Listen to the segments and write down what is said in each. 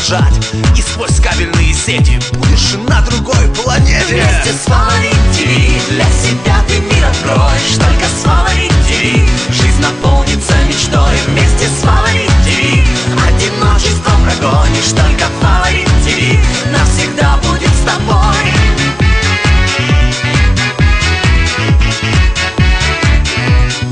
кнопку лишь нажать И сквозь кабельные сети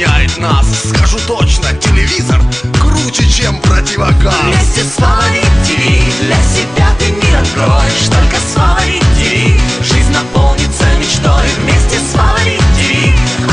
объединяет нас Скажу точно, телевизор круче, чем противогаз Вместе с Фаворит ТВ для себя ты мир откроешь Только с Фаворит ТВ жизнь наполнится мечтой Вместе с Фаворит ТВ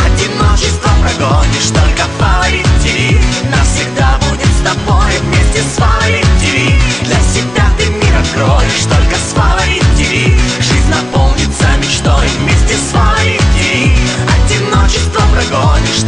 одиночество прогонишь Только Фаворит ТВ навсегда будет с тобой Вместе с Фаворит ТВ для себя ты мир откроешь Только с Фаворит ТВ жизнь наполнится мечтой Вместе с Фаворит ТВ одиночество прогонишь